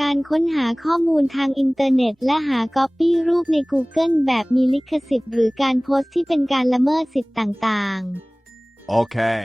การค้นหาข้อมูลทางอินเทอร์เน็ต และหาก๊อปปี้รูปใน Google แบบมีลิขสิทธิ์หรือการโพสต์ที่เป็นการละเมิดสิทธิ์ต่างๆ Okay.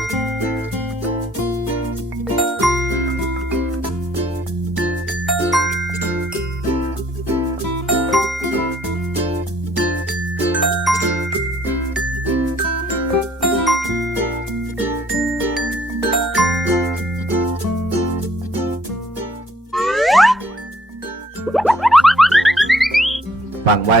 ฟังไว้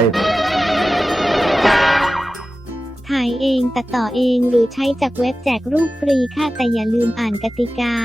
ถ่ายเองตัดต่อเองหรือใช้จากเว็บแจกรูปฟรีค่ะแต่อย่าลืมอ่านกติกา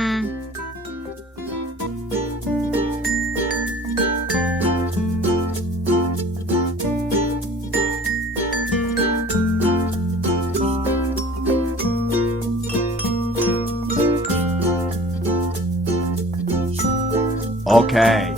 Okay.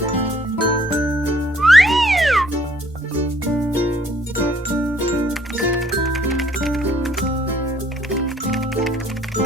วิ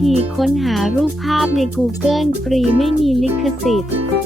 ธีค้นหารูปภาพใน Google ฟรีไม่มีลิขสิทธิ์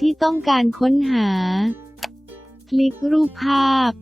ที่ต้องการค้นหา คลิกรูปภาพ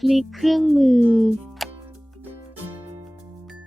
คลิกเครื่องมือ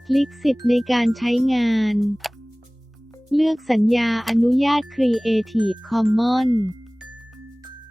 คลิกสิทธิ์ในการใช้งาน เลือกสัญญาอนุญาต Creative Commons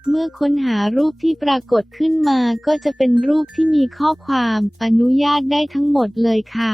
เมื่อค้นหารูปที่ปรากฏขึ้นมาก็จะเป็นรูปที่มีข้อความอนุญาตได้ทั้งหมดเลยค่ะ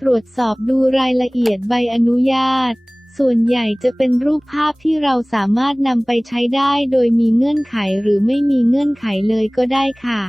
ตรวจสอบดูรายละเอียดใบอนุญาต ส่วนใหญ่จะเป็นรูปภาพที่เราสามารถนำไปใช้ได้โดยมีเงื่อนไขหรือไม่มีเงื่อนไขเลยก็ได้ค่ะ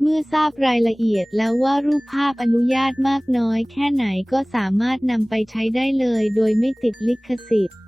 เมื่อทราบรายละเอียดแล้วว่ารูปภาพอนุญาตมากน้อยแค่ไหนก็สามารถนำไปใช้ได้เลยโดยไม่ติดลิขสิทธิ์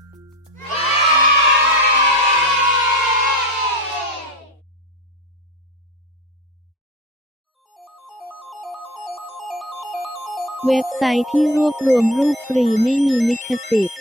เว็บไซต์ที่รวบรวมรูปฟรีไม่มีลิขสิทธิ์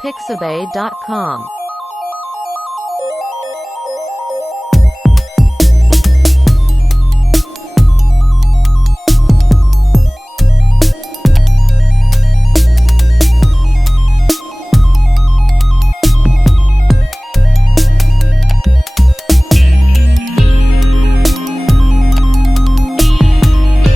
pixabay.com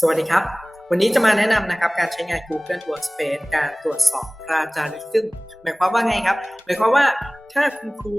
สวัสดีครับ วันนี้จะมาแนะนำนะครับการใช้งาน Google Workspace การตรวจสอบพระจาริซึ่มหมายความว่าไงครับ หมายความว่าถ้าคุณครู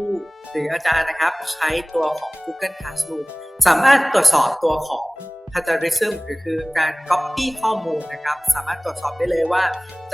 หรืออาจารย์นะครับ ใช้ตัวของ Google Classroom สามารถตรวจสอบตัวของ p l a g i a r i s m หรือคือการ Copy ข้อมูลนะครับ สามารถตรวจสอบได้เลยว่า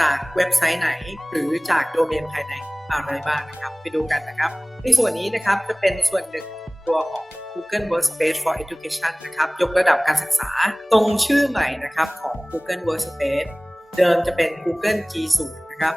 จากเว็บไซต์ไหน หรือจากโดเมนภายในอะไรบ้างนะครับ ไปดูกันนะครับ ในส่วนนี้นะครับจะเป็นส่วนหนึ่ง ตัวของ Google Workspace for Education นะครับ ยกระดับการศึกษาตรงชื่อใหม่นะครับของ Google Workspace เดิมจะเป็น Google G0 นะครับ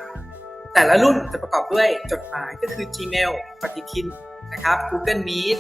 แต่ละรุ่นจะประกอบด้วยจดหมายก็คือ Gmail ปฏิทินนะครับ Google Meet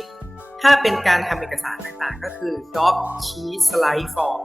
ถ้าเป็นการทำเอกสารต่างๆ ก็คือ Doc Sheet Slide Form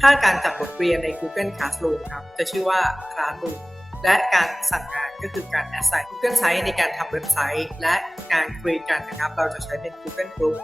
ถ้าการจัดบทเรียนใน Google Classroom ครับ จะชื่อว่า Classroom และการสั่งงานก็คือการ assign Google Site ในการทำเว็บไซต์ และการคุยกันนะครับ เราจะใช้เป็น Google Group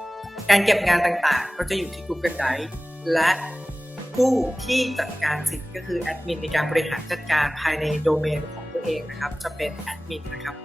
การเก็บงานต่างๆ ก็จะอยู่ที่ Google Drive และผู้ที่จัดการสิทธิ์ก็คือแอดมินในการบริหารจัดการภายในโดเมนของตัวเองนะครับ จะเป็นแอดมินนะครับ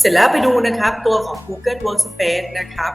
เสร็จแล้วไปดูนะครับตัวของ Google Workspace นะครับ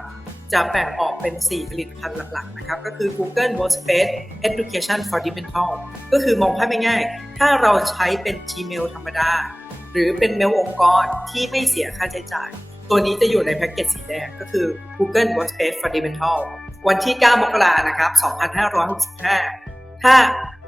จะแบ่งออกเป็น 4 ผลิตภัณฑ์หลักๆนะครับก็คือ Google Workspace Education Fundamental ก็คือมองภาพง่ายๆถ้าเราใช้เป็น Gmail ธรรมดา หรือเป็นเมลองค์กรที่ไม่เสียค่าใช้จ่าย ตัวนี้จะอยู่ในแพ็กเกจสีแดงก็คือ Google Workspace Fundamental วันที่ 9 มกรานะครับ 2565 ถ้า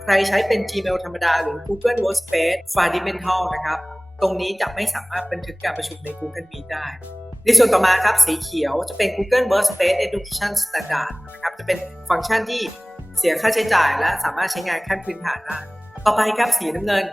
ใครใช้เป็น Gmail ธรรมดา หรือ Google Workspace Fundamental นะครับ ตรงนี้จะไม่สามารถบันทึกการประชุมใน Google Meet ได้ ในส่วนต่อมาครับสีเขียวจะเป็น Google Workspace Education Standard นะครับจะเป็นฟังก์ชันที่เสียค่าใช้จ่ายและสามารถใช้งานขั้นพื้นฐานได้ ต่อไปครับสีน้ำเงิน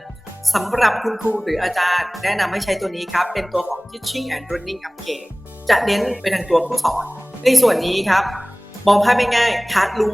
สำหรับคุณครูหรืออาจารย์ แนะนำให้ใช้ตัวนี้ครับ เป็นตัวของ Teaching and Learning Upgrade จะเน้นไปทางตัวผู้สอน ในส่วนนี้ครับ มองภาพไม่ง่ายคัดรู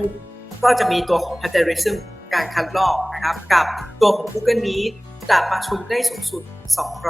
ก็จะมีตัวของ Plagiarism การคัดลอกนะครับ กับตัวของ Google Meet จะประชุมได้สูงสุด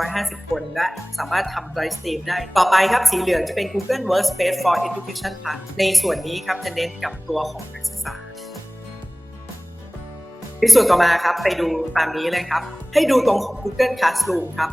250 คน และสามารถทำไลฟ์สตรีมได้ ต่อไปครับสีเหลืองจะเป็น Google Workspace for Education Plus ในส่วนนี้ครับจะเน้นกับตัวของนักศึกษาในส่วนต่อมาครับไปดูตามนี้เลยครับ ให้ดูตรงของ Google Classroom ครับ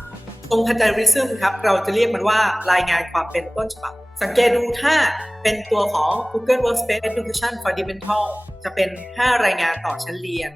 ตรง Plagiarism ครับเราจะเรียกมันว่ารายงานความเป็นต้นฉบับ สังเกตดูถ้าเป็นตัวของ Google Workspace Education Fundamental จะเป็น 5 รายงานต่อชั้นเรียน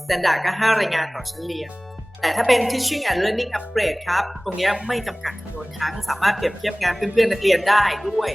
Standard ก็ 5 รายงานต่อชั้นเรียน แต่ถ้าเป็น Teaching and Learning Upgrade ครับ ตรงนี้ไม่จำกัดจำนวนครั้ง สามารถเปรียบเทียบงานเพื่อนๆนักเรียนได้ด้วย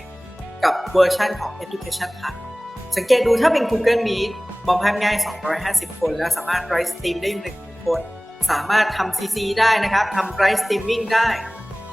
กับเวอร์ชันของ Education Plus สังเกตดูถ้าเป็น Google Meet มองภาพง่าย 250 คน แล้วสามารถไ i ฟ์สตรีมได้1คน สามารถทำ CC ได้นะครับทำไ i ฟ์สตรีมมิ่งได้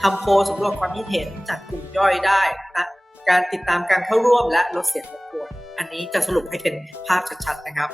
ทำโพลสำรวจความคิดเห็นจัดกลุ่มย่อยได้นะการติดตามการเข้าร่วมและลดเสียงรบกวนอันนี้จะสรุปให้เป็นภาพชัดๆนะครับ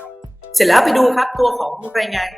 เสร็จแล้วไปดูครับตัวของรายงาน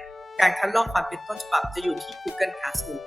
การคัดลอกความเป็นต้นฉบับจะอยู่ที่ Google Classroom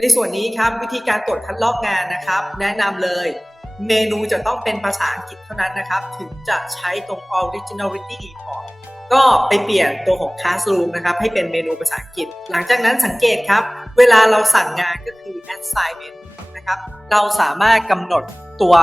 ในส่วนนี้ครับวิธีการตรวจคัดลอกงานนะครับ แนะนำเลย เมนูจะต้องเป็นภาษาอังกฤษเท่านั้นนะครับ ถึงจะใช้ตรง Originality Report ก็ไปเปลี่ยนตัวของ Classroom นะครับ ให้เป็นเมนูภาษาอังกฤษ หลังจากนั้นสังเกตครับ เวลาเราสั่งงานก็คือ assignment นะครับ เราสามารถกำหนดตัว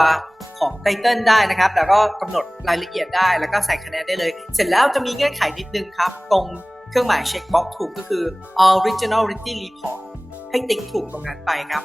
ของไตเติลได้นะครับ แล้วก็กำหนดรายละเอียดได้ แล้วก็ใส่คะแนนได้เลย เสร็จแล้วจะมีเงื่อนไขนิดนึงครับ ตรงเครื่องหมายเช็คบ็อกถูกก็คือ Originality Report ให้ติ๊กถูกตรงนั้นไปครับ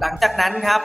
หลังจากนั้นครับ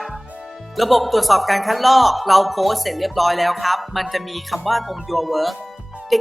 ระบบตรวจสอบการคัดลอก เราโพสเสร็จเรียบร้อยแล้วครับ มันจะมีคำว่าตรง your work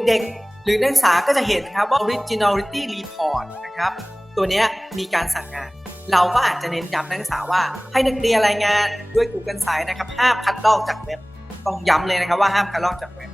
เด็กๆ หรือนักศึกษาก็จะเห็นครับว่า originality report นะครับ ตัวนี้มีการสั่งงาน เราก็อาจจะเน้นย้ำนักศึกษาว่าให้นักเรียนรายงานด้วย Google Site นะครับห้ามคัดลอกจากเว็บต้องย้ำเลยนะครับว่าห้ามคัดลอกจากเว็บ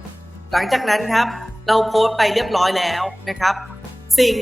หลังจากนั้นครับเราโพสต์ไปเรียบร้อยแล้วนะครับ สิ่ง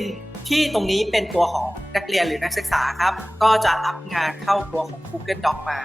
ที่ตรงนี้เป็นตัวของนักเรียนหรือนักศึกษาครับ ก็จะอัพงานเข้าตัวของ Google Doc มา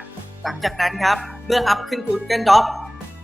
หลังจากนั้นครับ เมื่ออัพขึ้น Google Doc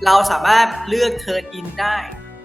เราสามารถเลือก Turn in ได้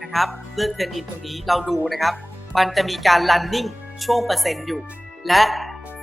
นะครับ เลือก Turn in ตรงนี้เราดูนะครับ มันจะมีการ running ช่วงเปอร์เซ็นต์อยู่ และ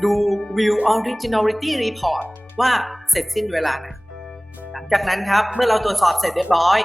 ดู view originality report ว่าเสร็จสิ้นเวลาไหนหลังจากนั้นครับ เมื่อเราตรวจสอบเสร็จเรียบร้อย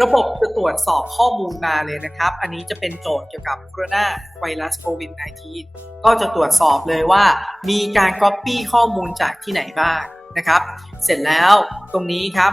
ระบบจะตรวจสอบข้อมูลมาเลยนะครับ อันนี้จะเป็นโจทย์เกี่ยวกับโคโรนาไวรัสโควิด -19 ก็จะตรวจสอบเลยว่า มีการ Copy ข้อมูลจากที่ไหนบ้างนะครับ เสร็จแล้วตรงนี้ครับ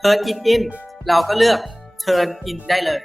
Turn it in เราก็เลือก Turn in ได้เลย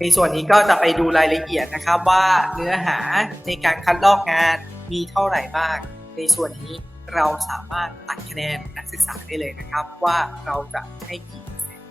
ในส่วนนี้ก็จะไปดูรายละเอียดนะครับว่าเนื้อหาในการคัดลอกงานมีเท่าไหร่บ้าง ในส่วนนี้เราสามารถตัดคะแนนนักศึกษาได้เลยนะครับ ว่าเราจะให้กี่เปอร์เซ็นต์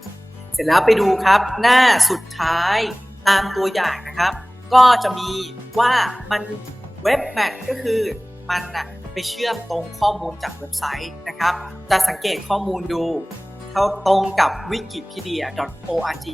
เสร็จแล้วไปดูครับ หน้าสุดท้ายตามตัวอย่างนะครับ ก็จะมีว่ามันเว็บแมทก็คือมันนะไปเชื่อมตรงข้อมูลจากเว็บไซต์นะครับ จะสังเกตข้อมูลดูเท่าตรงกับ wikipedia.org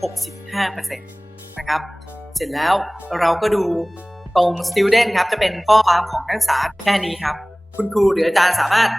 65%นะครับ เสร็จแล้วเราก็ดูตรง student ครับ จะเป็นข้อความของนักศึกษาแค่นี้ครับ คุณครูหรืออาจารย์สามารถ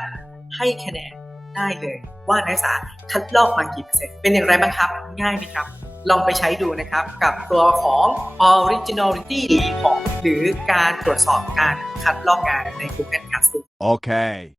ให้คะแนนได้เลยว่านักศึกษาคัดลอกมากี่เปอร์เซ็นต์เป็นอย่างไรบ้างครับ ง่ายไหมครับ ลองไปใช้ดูนะครับกับตัวของ originality ของหรือการตรวจสอบการคัดลอกงานใน Google Classroom Okay.